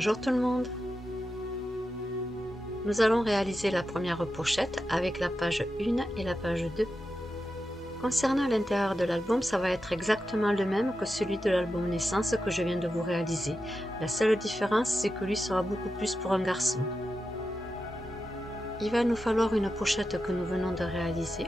Bonjour tout le monde Nous allons réaliser la première pochette avec la page 1 et la page 2. Concernant l'intérieur de l'album, ça va être exactement le même que celui de l'album naissance que je viens de vous réaliser. La seule différence, c'est que lui sera beaucoup plus pour un garçon. Il va nous falloir une pochette que nous venons de réaliser,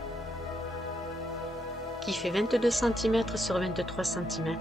qui fait 22 cm sur 23 cm.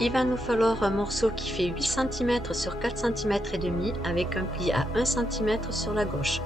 Il va nous falloir un morceau qui fait 8 cm sur 4 cm et demi avec un pli à 1 cm sur la gauche.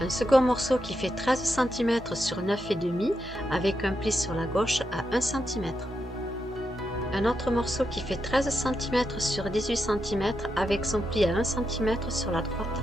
Un second morceau qui fait 13 cm sur 9 et demi avec un pli sur la gauche à 1 cm. Un autre morceau qui fait 13 cm sur 18 cm avec son pli à 1 cm sur la droite.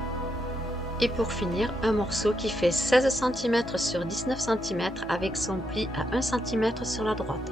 Et pour finir, un morceau qui fait 16 cm sur 19 cm avec son pli à 1 cm sur la droite.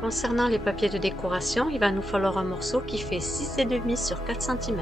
Concernant les papiers de décoration, il va nous falloir un morceau qui fait 6,5 sur 4 cm,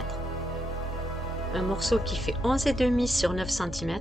un morceau qui fait 11,5 sur 9 cm,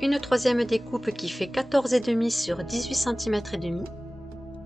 une troisième découpe qui fait 14,5 sur 18 cm et demi.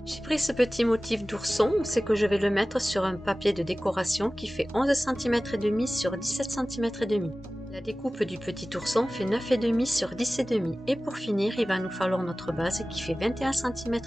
J'ai pris ce petit motif d'ourson, c'est que je vais le mettre sur un papier de décoration qui fait 11 cm et demi sur 17 cm et demi. La découpe du petit ourson fait 9,5 sur 10,5 et pour finir, il va nous falloir notre base qui fait 21 cm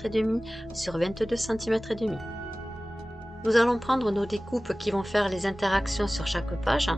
sur 22 cm. Nous allons prendre nos découpes qui vont faire les interactions sur chaque page,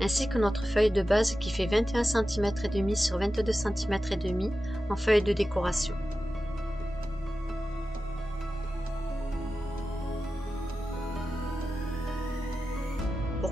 ainsi que notre feuille de base qui fait 21 cm sur 22 cm en feuille de décoration.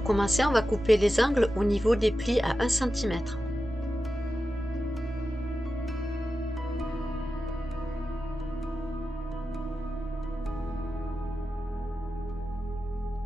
Commencer, on va couper les angles au niveau des plis à 1 cm.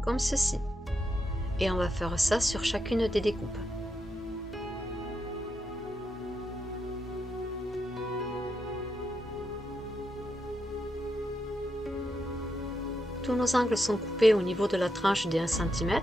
Comme ceci. Et on va faire ça sur chacune des découpes. Tous nos angles sont coupés au niveau de la tranche des 1 cm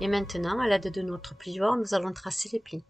et maintenant, à l'aide de notre plioir, nous allons tracer les plis.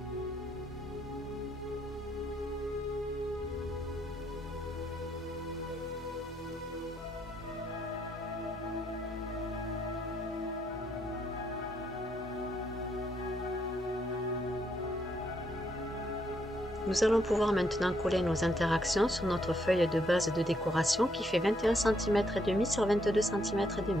Nous allons pouvoir maintenant coller nos interactions sur notre feuille de base de décoration qui fait 21 cm et demi sur 22 cm et demi.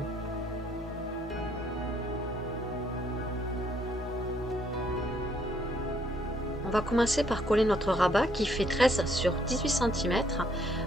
On va commencer par coller notre rabat qui fait 13 sur 18 cm.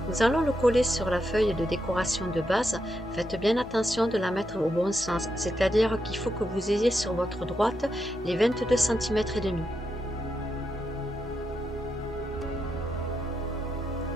Nous allons le coller sur la feuille de décoration de base. Faites bien attention de la mettre au bon sens, c'est-à-dire qu'il faut que vous ayez sur votre droite les 22 cm et demi.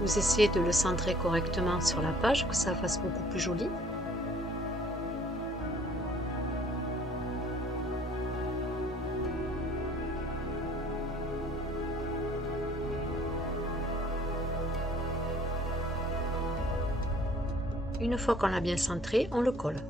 Vous essayez de le centrer correctement sur la page, que ça fasse beaucoup plus joli. Une fois qu'on l'a bien centré, on le colle.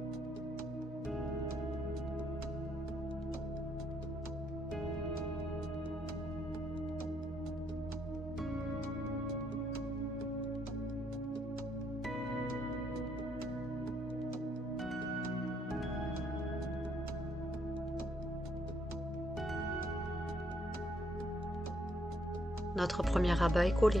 Notre premier rabat est collé.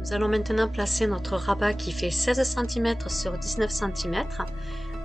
Nous allons maintenant placer notre rabat qui fait 16 cm sur 19 cm.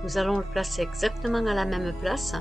Nous allons le placer exactement à la même place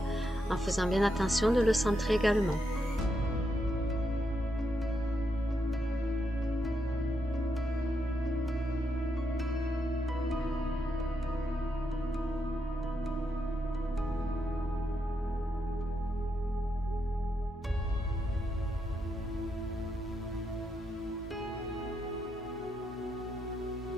en faisant bien attention de le centrer également.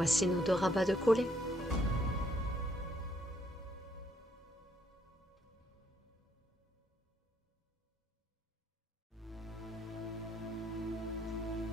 Voici nos deux rabats de collet.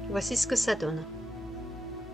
Voici ce que ça donne.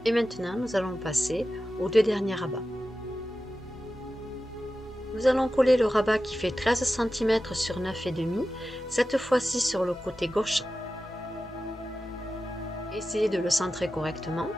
Et maintenant, nous allons passer aux deux derniers rabats. Nous allons coller le rabat qui fait 13 cm sur 9,5, cette fois-ci sur le côté gauche. Essayez de le centrer correctement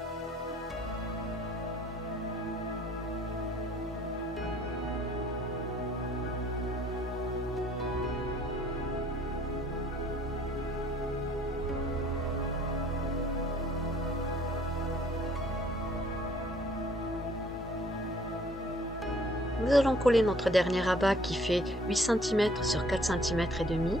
Nous allons coller notre dernier rabat qui fait 8 cm sur 4 cm et demi.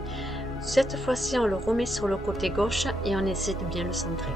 Cette fois-ci, on le remet sur le côté gauche et on essaie de bien le centrer.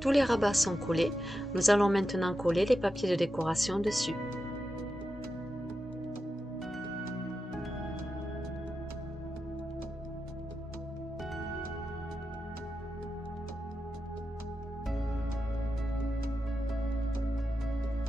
Tous les rabats sont collés. Nous allons maintenant coller les papiers de décoration dessus.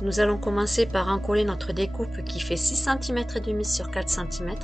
Nous allons commencer par encoller notre découpe qui fait 6 cm et demi sur 4 cm.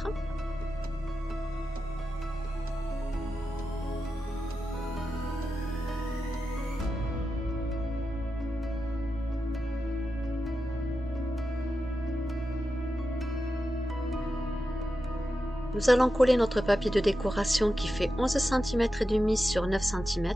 Nous allons coller notre papier de décoration qui fait 11 cm et demi sur 9 cm.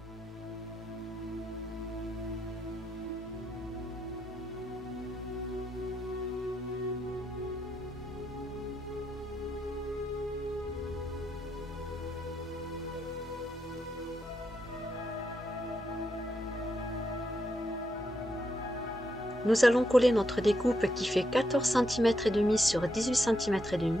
Nous allons coller notre découpe qui fait 14 cm et demi sur 18 cm et demi.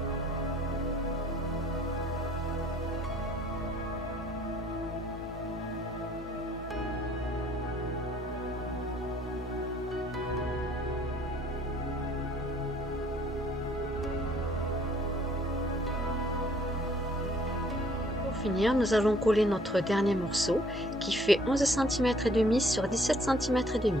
Nous allons coller notre dernier morceau qui fait 11 cm et demi sur 17 cm et demi.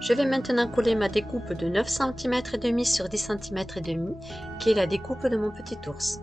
Je vais maintenant coller ma découpe de 9 cm et demi sur 10 cm et demi, qui est la découpe de mon petit ours.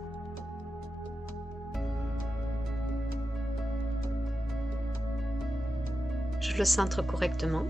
Je le centre correctement.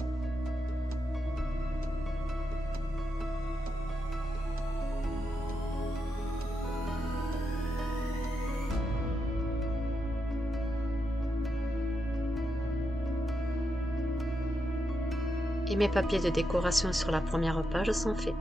Et mes papiers de décoration sur la première page sont faits.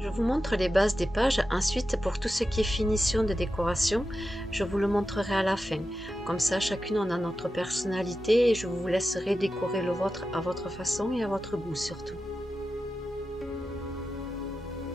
Je vous montre les bases des pages, ensuite pour tout ce qui est finition de décoration, je vous le montrerai à la fin. Comme ça, chacune on a notre personnalité et je vous laisserai décorer le vôtre à votre façon et à votre goût surtout.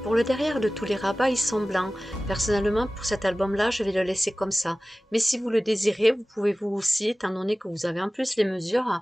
Pour le derrière de tous les rabats, ils sont blancs. Personnellement, pour cet album-là, je vais le laisser comme ça. Mais si vous le désirez, vous pouvez vous aussi, étant donné que vous avez en plus les mesures,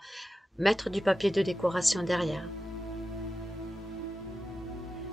mettre du papier de décoration derrière.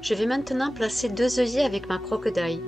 Je vais maintenant placer deux œillets avec ma croque d'ail.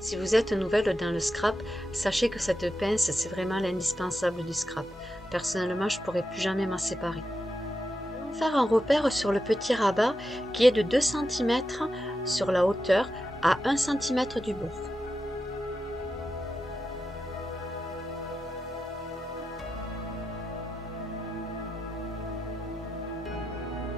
Si vous êtes nouvelle dans le scrap, sachez que cette pince, c'est vraiment l'indispensable du scrap. Personnellement, je ne pourrais plus jamais m'en séparer. Faire un repère sur le petit rabat qui est de 2 cm sur la hauteur à 1 cm du bord.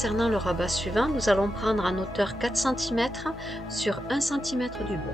Concernant le rabat suivant, nous allons prendre en hauteur 4 cm sur 1 cm du bord.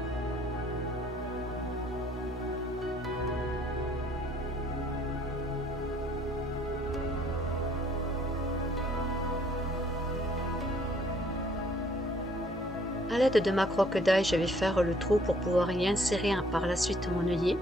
A l'aide de ma croque d'ail, je vais faire le trou pour pouvoir y insérer par la suite mon œillet.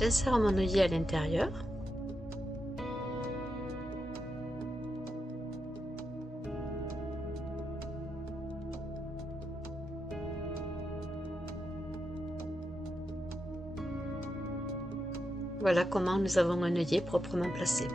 J'insère mon œillet à l'intérieur. Voilà comment nous avons un œillet proprement placé.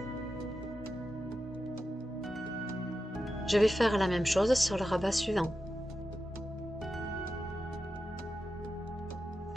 Je vais faire la même chose sur le rabat suivant.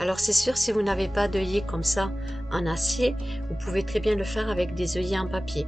Alors c'est sûr, si vous n'avez pas d'œillet comme ça en acier, vous pouvez très bien le faire avec des œillets en papier.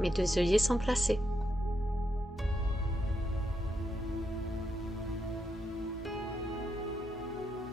Mes deux œillets sont placés.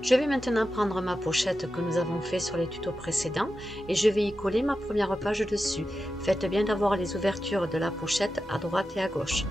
Je vais maintenant prendre ma pochette que nous avons fait sur les tutos précédents et je vais y coller ma première page dessus. Faites bien d'avoir les ouvertures de la pochette à droite et à gauche.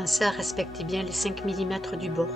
Pensez à respecter bien les 5 mm du bord.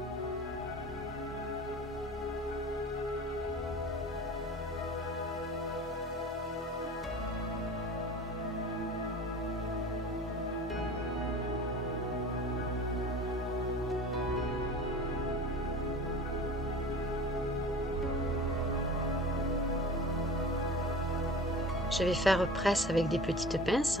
Je vais faire presse avec des petites pinces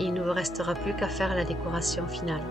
et il ne vous restera plus qu'à faire la décoration finale.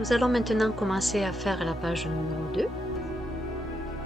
Nous allons maintenant commencer à faire la page numéro 2.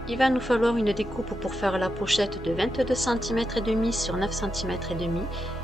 Il va nous falloir une découpe pour faire la pochette de 22 cm et demi sur 9 cm et demi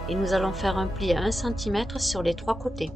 et nous allons faire un pli à 1 cm sur les trois côtés.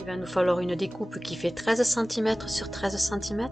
Il va nous falloir une découpe qui fait 13 cm sur 13 cm.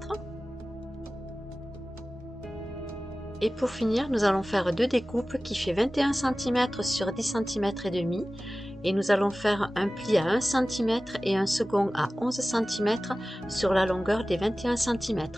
Et pour finir, nous allons faire deux découpes qui fait 21 cm sur 10 cm et demi et nous allons faire un pli à 1 cm et un second à 11 cm sur la longueur des 21 cm.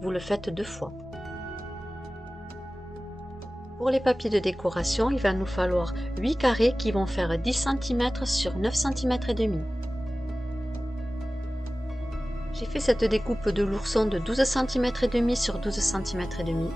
Vous le faites deux fois. Pour les papiers de décoration, il va nous falloir 8 carrés qui vont faire 10 cm sur 9 cm et demi. J'ai fait cette découpe de l'ourson de 12 cm et demi sur 12 cm et demi.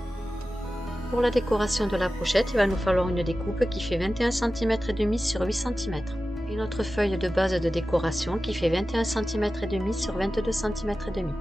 Pour la décoration de la pochette, il va nous falloir une découpe qui fait 21 cm et demi sur 8 cm. Et notre feuille de base de décoration qui fait 21 cm et demi sur 22 cm et demi.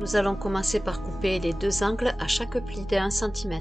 Nous allons commencer par couper les deux angles à chaque pli de 1 cm.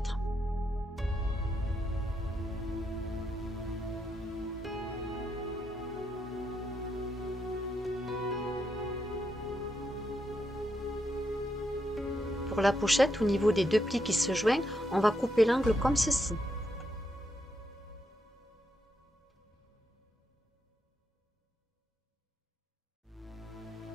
Pour la pochette, au niveau des deux plis qui se joignent, on va couper l'angle comme ceci.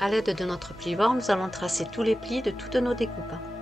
A l'aide de notre plivoire, nous allons tracer tous les plis de toutes nos découpes.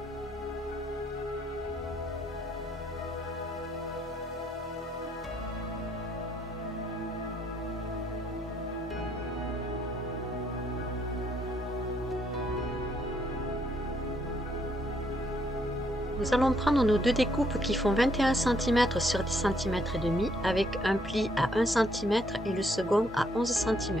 Nous allons prendre nos deux découpes qui font 21 cm sur 10 cm et demi avec un pli à 1 cm et le second à 11 cm.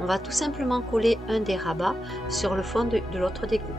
On va tout simplement coller un des rabats sur le fond de, l'autre découpe.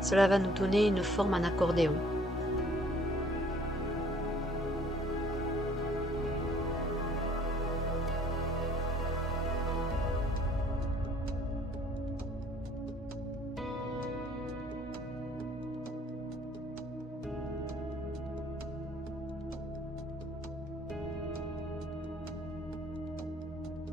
Cela va nous donner une forme en accordéon.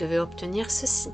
Devez obtenir ceci.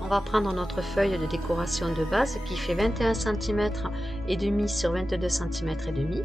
On va prendre notre feuille de décoration de base qui fait 21 cm et demi sur 22 cm et demi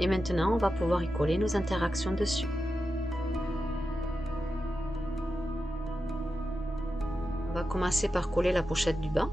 et maintenant on va pouvoir y coller nos interactions dessus. On va commencer par coller la pochette du bas.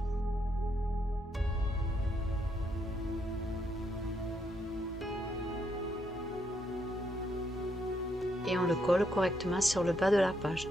Et on le colle correctement sur le bas de la page.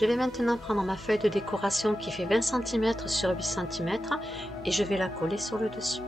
Je vais maintenant prendre ma feuille de décoration qui fait 20 cm sur 8 cm et je vais la coller sur le dessus.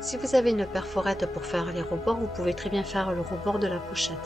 Si vous avez une perforette pour faire les rebords, vous pouvez très bien faire le rebord de la pochette.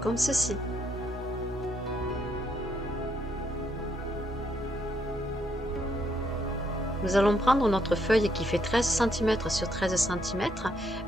Comme ceci. Nous allons prendre notre feuille qui fait 13 cm sur 13 cm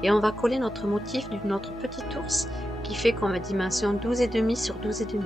et on va coller notre motif de notre petit ours qui fait comme dimension 12,5 sur 12,5.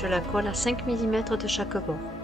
Je la colle à 5 mm de chaque bord.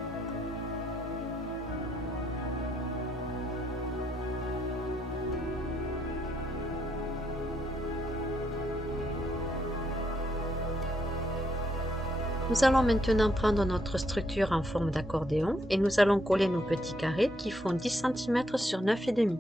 Nous allons maintenant prendre notre structure en forme d'accordéon et nous allons coller nos petits carrés qui font 10 cm sur 9,5.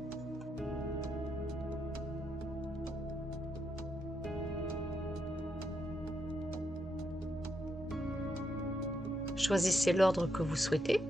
Choisissez l'ordre que vous souhaitez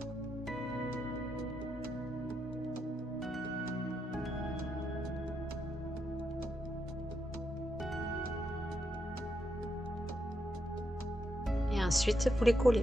ensuite vous les collez.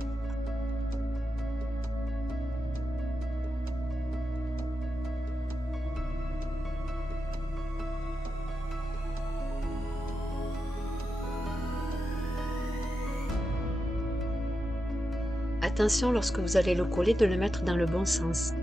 Attention lorsque vous allez le coller de le mettre dans le bon sens.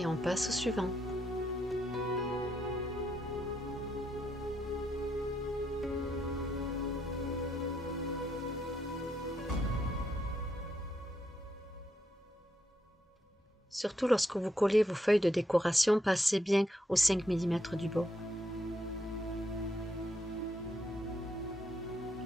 Et on passe au suivant. Surtout lorsque vous collez vos feuilles de décoration, passez bien aux 5 mm du bord.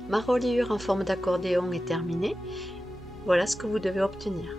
Ma reliure en forme d'accordéon est terminée. Voilà ce que vous devez obtenir.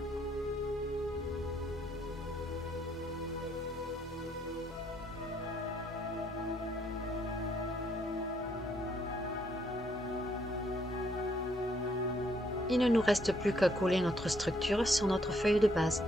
Il ne nous reste plus qu'à coller notre structure sur notre feuille de base.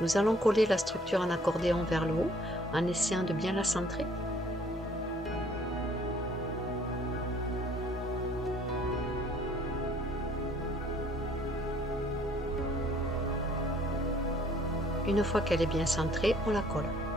Nous allons coller la structure en accordéon vers le haut en essayant de bien la centrer. Une fois qu'elle est bien centrée, on la colle.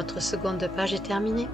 Notre seconde page est terminée.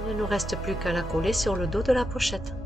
Il ne nous reste plus qu'à la coller sur le dos de la pochette.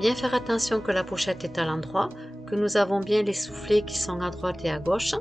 Bien faire attention que la pochette est à l'endroit, que nous avons bien les soufflets qui sont à droite et à gauche.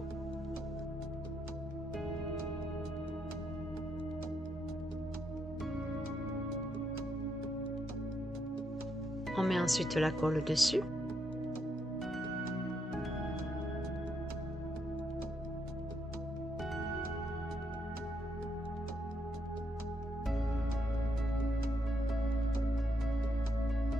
Ensuite la colle dessus.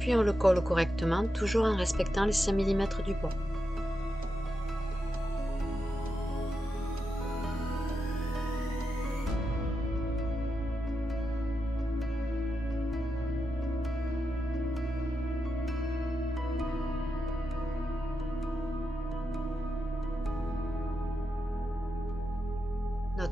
Puis on le colle correctement, toujours en respectant les 5 mm du bord.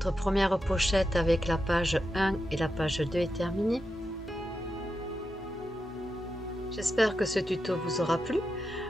Notre première pochette avec la page 1 et la page 2 est terminée. J'espère que ce tuto vous aura plu.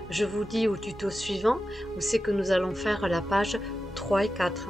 Je vous dis au tuto suivant où c'est que nous allons faire la page 3 et 4.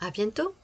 À bientôt